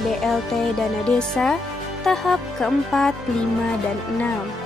BLT Dana Desa tahap keempat, lima, dan enam.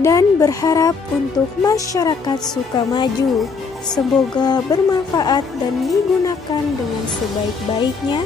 Dan berharap untuk masyarakat Sukamaju. Semoga bermanfaat dan digunakan dengan sebaik-baiknya,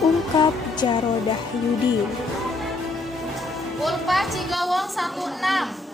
ungkap Jarodah Yudin. Pulpa Cigawong 16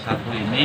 satu ini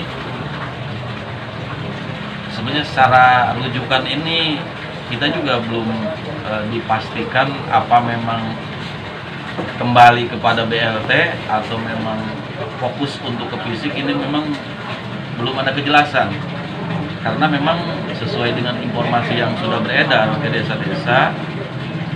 sebenarnya secara rujukan ini kita juga belum e, dipastikan apa memang kembali kepada BLT atau memang fokus untuk ke fisik ini memang belum ada kejelasan karena memang sesuai dengan informasi yang sudah beredar ke desa-desa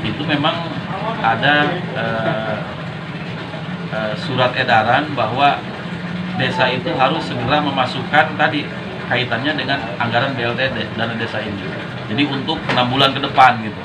itu memang ada e, e, surat edaran bahwa desa itu harus segera memasukkan tadi kaitannya dengan anggaran BLT dana desa ini. Jadi untuk enam bulan ke depan gitu,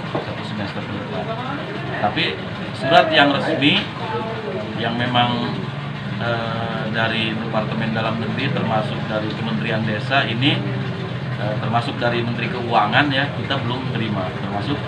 semester. Tapi surat yang resmi yang memang e, dari Departemen Dalam Negeri termasuk dari Kementerian Desa ini e, termasuk dari Menteri Keuangan ya kita belum terima termasuk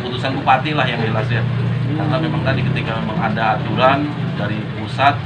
keputusan bupati lah yang jelas ya karena memang tadi ketika memang ada aturan dari pusat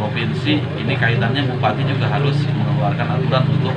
provinsi ini kaitannya bupati juga harus mengeluarkan aturan untuk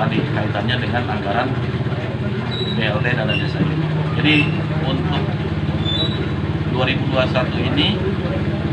tadi kaitannya dengan anggaran BLT dana desa ini. Jadi 2021 ini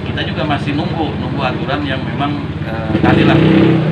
kita juga masih nunggu nunggu aturan yang memang eh, tadi lah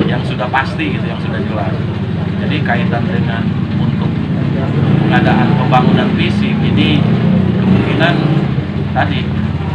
yang sudah pasti gitu yang sudah jelas. Jadi kaitan dengan untuk pengadaan pembangunan fisik ini kemungkinan tadi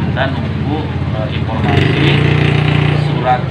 kita nunggu eh, informasi surat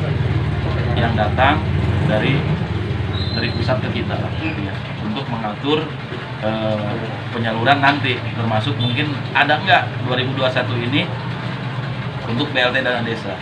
yang datang dari dari pusat ke kita ya, untuk mengatur eh, penyaluran nanti termasuk mungkin ada nggak 2021 ini untuk BLT dana desa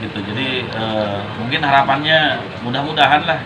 gitu, gitu. jadi eh, mungkin harapannya mudah-mudahan lah.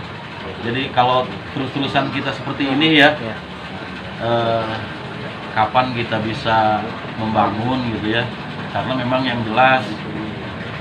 Jadi kalau terus-terusan kita seperti ini ya eh, kapan kita bisa membangun gitu ya. Karena memang yang jelas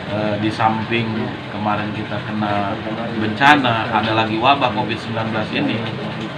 Eh, di samping kemarin kita kena bencana, ada lagi wabah COVID-19 ini,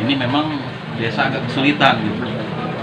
ini memang desa agak kesulitan gitu.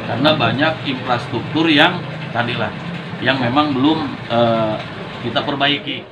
Karena banyak infrastruktur yang tadilah yang memang belum uh, kita perbaiki.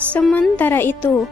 Sementara itu,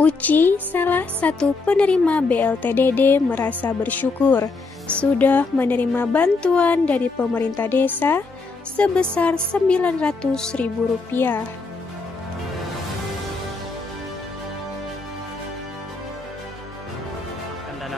Uci, salah satu penerima BLTDD merasa bersyukur sudah menerima bantuan dari pemerintah desa sebesar Rp900.000.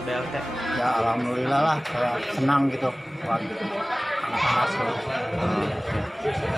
BLT ya alhamdulillah lah saya senang gitu panas gitu.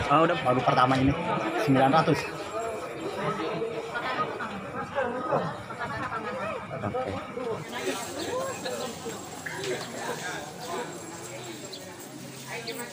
oh udah. Baru pertama ini 900 oke Alhamdulillah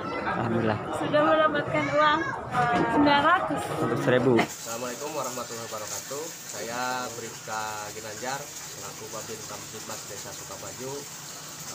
alhamdulillah sudah mendapatkan uang eh, 900. untuk seribu Assalamualaikum warahmatullahi wabarakatuh. Saya Bribka Ginanjar, selaku Babin Kamtibmas Desa Sukamaju,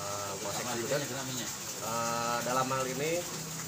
uh. Eh, dalam hal ini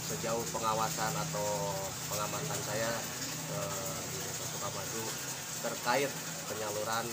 sejauh pengawasan atau pengamatan saya eh, di Desa Sukamaju terkait penyaluran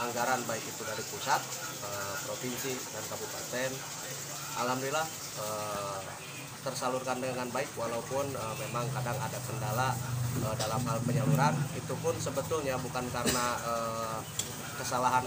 anggaran baik itu dari pusat, eh, provinsi dan kabupaten, alhamdulillah eh, tersalurkan dengan baik walaupun eh, memang kadang ada kendala dalam hal penyaluran. Itu pun sebetulnya bukan karena kesalahan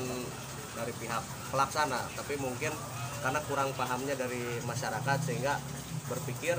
dari pihak pelaksana tapi mungkin karena kurang pahamnya dari masyarakat sehingga berpikir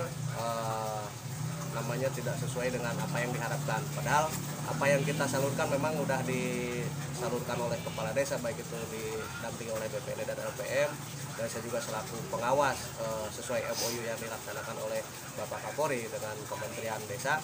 namanya tidak sesuai dengan apa yang diharapkan. Padahal apa yang kita salurkan memang udah disalurkan oleh kepala desa baik itu didampingi oleh BPD dan LPM dan saya juga selaku pengawas eh, sesuai MOU yang dilaksanakan oleh Bapak Kapolri dengan Kementerian Desa.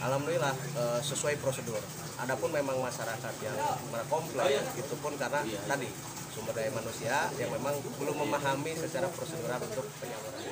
Alhamdulillah eh, sesuai prosedur. Adapun memang masyarakat yang berkomplain itu pun karena tadi sumber daya manusia yang memang belum memahami secara prosedural untuk penyaluran.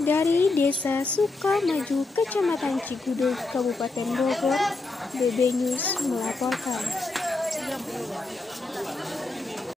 Dari Desa Sukamaju, Kecamatan Cigudo, Kabupaten Bogor, BB News melaporkan.